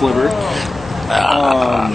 sliver. Um,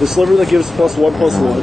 the sliver that gives plus one plus one.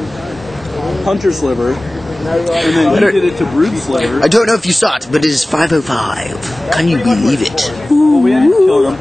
Hunter sliver. And then he did it to brood sliver. I don't know if you saw it, but it is 505. Can you believe it? Well, we hadn't killed him.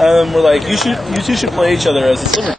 Um, we're like, you should, you two should play each other as a sliver.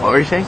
What were you saying?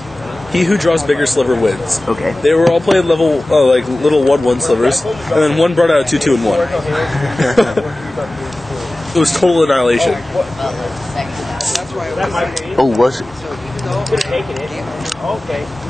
He who draws bigger sliver wins. Okay. They were all playing level, uh, like little one one slivers, and then one brought out a two two and one. it was total annihilation. Oh, was it?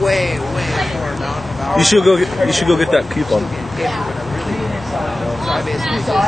Way, way You should go. Get, you should go get that coupon.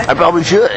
I probably should.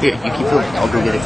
Here, you keep going. I'll go get it.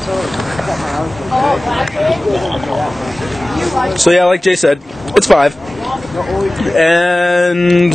So yeah, like Jay said, it's five, and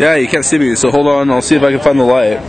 yeah, you can't see me. So hold on, I'll see if I can find the light.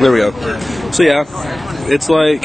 There we go. So yeah, it's like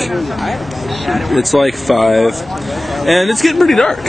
it's like five, and it's getting pretty dark.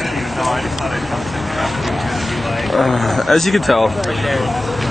Uh, as you can tell,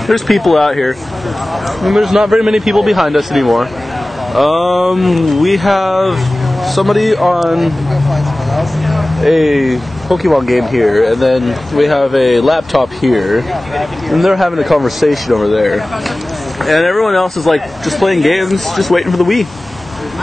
there's people out here. There's not very many people behind us anymore. Um, we have somebody on a Pokemon game here, and then we have a laptop here, and they're having a conversation over there. And everyone else is like just playing games, just waiting for the Wii.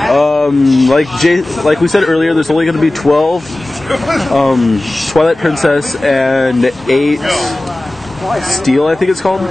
Um, like Jay, like we said earlier, there's only going to be 12 um, Twilight Princess and eight Steel, I think it's called.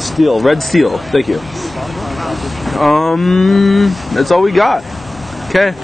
Steel, Red Steel. Thank you. Um, that's all we got. Okay.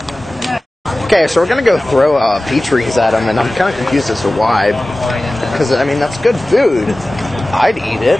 Okay, so we're gonna go throw uh, peach rings at him, and I'm kind of confused as to why. Because I mean, that's good food. I'd eat it.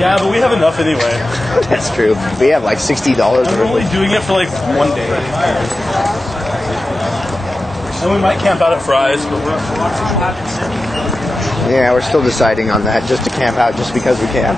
Yeah, but we have enough anyway. That's true. We have like sixty dollars. We're only doing it for like one day. And we might camp out at Fry's, but we're. Yeah, we're still deciding on that. Just to camp out, just because we can.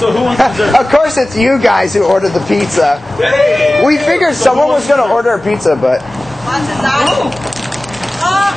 So who wants dessert? of course, it's you guys who ordered the pizza. We figured someone was gonna order a pizza, but Oh, oh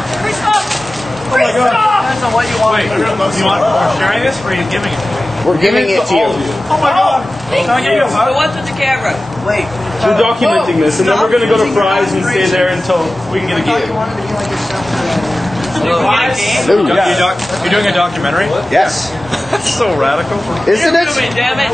Depends on what you want. Wait, do you want more sharing this or are you giving it? we're giving it to you. Oh my god! Can I get you a hug? What's with the camera? Wait. We're documenting oh, this, and then we're gonna go to Fry's and stay there until we can get a game. Ooh, You doc- you're doing a documentary? yes, That's so radical. isn't it? Damn it.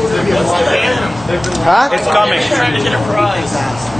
Huh? It's coming.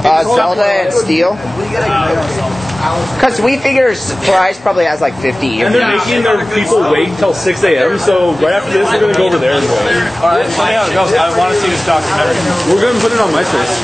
Uh, Zelda and Steel. Because we figure Fry's probably has like 50 years. And they're making their people wait until 6 a.m. So right after this, we're gonna go over there and wait. Alright, tell me how. I want to see this documentary. We're gonna put it on MySpace.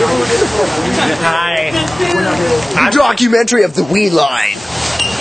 Hi. A documentary of the Wii line.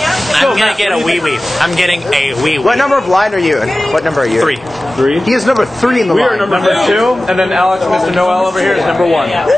I'm gonna get a wee wee. I'm getting a wee wee. What number of line are you in? What number are you? Three. Three. He is number three in the We are number Number two, and then Alex, Mr. Noel over here is number one. Number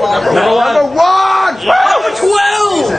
one. Number one. Number Twelve.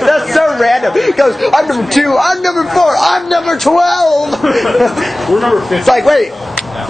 That's so random. He goes, I'm number two. I'm number four. I'm number twelve. We're number 50. It's like, wait,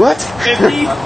what?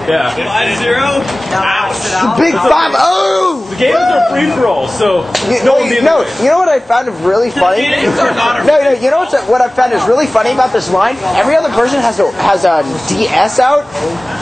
Yeah. Five zero. The big five oh. The games are free for all, so You, no one's you in know, you know what I found really funny? no, no, you know what's, what I found is really funny about this line? Every other person has a has a DS out,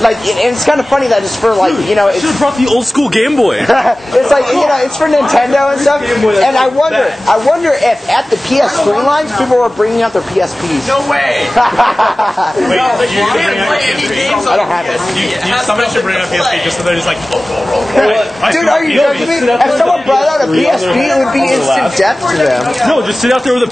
like, and it's kind of funny that it's for like, you know, it's, Should have brought the old school Game Boy. it's like you know, it's for Nintendo and stuff. Game Boy that's And I wonder, that. I wonder if at the PS3 lines people were bringing out their PSPs. No way. Wait, you You can't play any PSP? Games I don't have it. You- you- has Somebody should bring out nothing to PSP just so they're just like, oh, oh, oh. I Dude, are you what joking me? If someone brought out a PS3 PSP, it would be instant death to them. No, just sit out there with a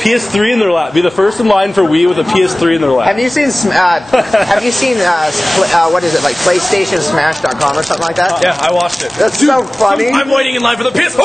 PS3 in their lap. Be the first in line for Wii with a PS3 in their lap. Have you seen uh, Have you seen uh, spl- uh, what is it like PlayStation Smash.com or something like that? Yeah, I watched it. That's so funny. I'm waiting in line for the PS4!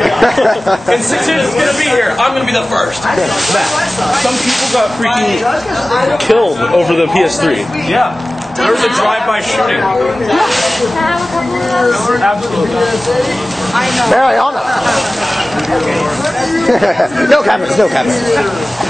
In six years, it's gonna be here. I'm gonna be the first. Some people got freaking killed over the PS3. Yeah. There was a drive-by shooting. Absolutely. I know. Mariana. no cameras, no cameras.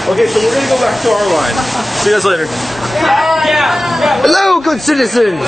Okay, so we're gonna go back to our line. See you guys later. Hello, good citizens. Wait.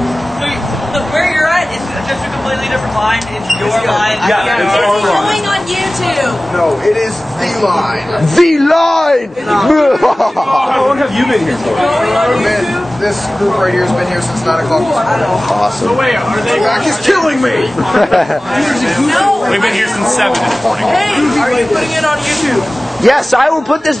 So you- the- where you're at is just it's a completely different line. It's your line. Yeah, it's our line. Going on YouTube. No, it is the line. The line! How long have you been here for? Man, this group right here has been here since 9 o'clock. awesome. Back is killing me! No. We've been here since 7 in the morning. Hey, are you putting it on YouTube? Yes, I will put this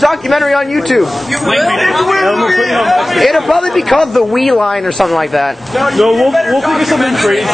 documentary on YouTube. You will? It'll probably be called The Wii Line or something like that. No, we'll, we'll think of something crazy.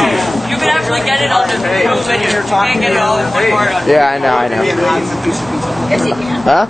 You can actually get it on the YouTube video. You can't get it all in one part. Yeah, I know, I know. Yes, you can. Huh?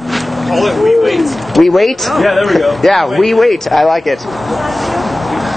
Call it Wii Wait. We wait? Yeah, there we go. Yeah, we wait. I like it.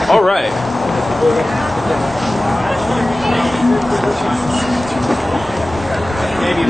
All right.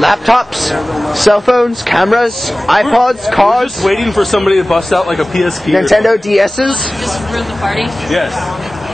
Laptops, cell phones, cameras, iPods, We're cars, just waiting for somebody to bust out like a PSP. or Nintendo DS's. Just ruin the party. Yes.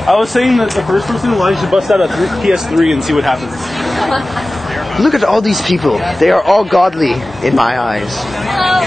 I was saying that the first person in line should bust out a th- PS3 and see what happens. Look at all these people. They are all godly in my eyes. Oh.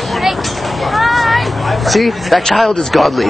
Hi. See, that child is godly.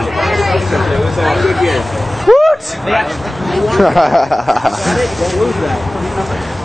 What?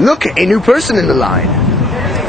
Look, a new person in the line.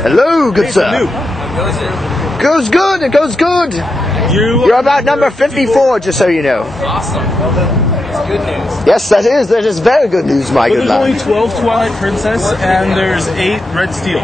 Hello, good sir. New. Goes good, it goes good. You You're about number 54, just so you know. Awesome. It's good news. Yes, that is. That is very good news, my But good there's only 12 Twilight Princess and there's 8 Red Steel.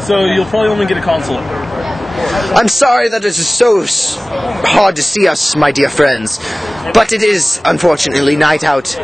So you'll probably only get a console. I'm sorry that it is so hard to see us, my dear friends, but it is unfortunately night out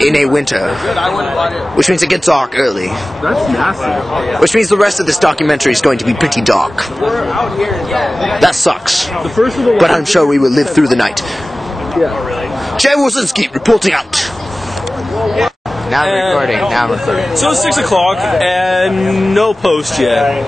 in a winter, I wouldn't want it. which means it gets dark early, That's massive. which means the rest of this documentary is going to be pretty dark. That sucks, The first of the but I'm sure we will live through the night. Yeah. Jay Wilsonski reporting out. Now I'm recording. Now I'm recording. So it's 6 o'clock and no post yet.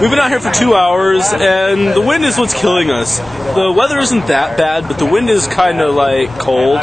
We've been out here for two hours and the wind is what's killing us. The weather isn't that bad, but the wind is kind of like cold.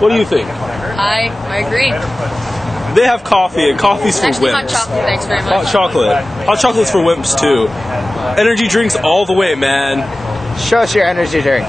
What do you think? I, I agree. They have coffee and coffee's for Actually, hot wimps. chocolate. Thanks very much. Hot chocolate. Hot chocolate's for wimps too. Energy drinks all the way, man. Show us your energy drink.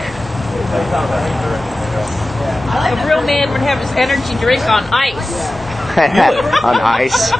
A real man would have his energy drink on ice. On ice.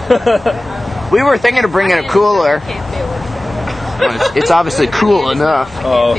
We were thinking of bringing a cooler. but It's, it's obviously cool enough. Oh.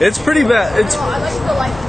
It's pretty bad. It's The wind's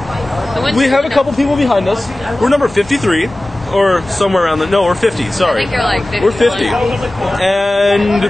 we have a couple people behind us. We're number 53 or somewhere around the No, we're 50. up. I Sorry. think you're like 50. We're 50. And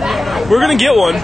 we're going to get one.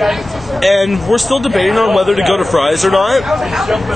And we're still debating on whether to go to Fry's or not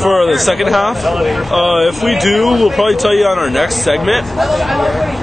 for the second half. Uh, if we do, we'll probably tell you on our next segment.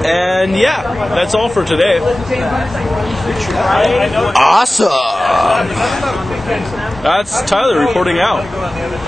And yeah, that's all for today. Awesome. That's Tyler reporting out.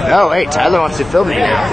Oh, wait, Tyler wants to film me now.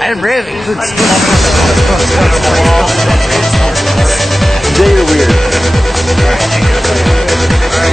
I'm really good. Today you're weird.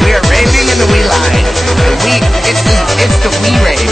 We are raving in the Wii line. The wee, it's the, it's the Wii rave.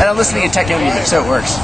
and I'm listening to techno music, so it works.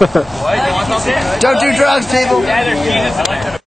Don't do drugs, people.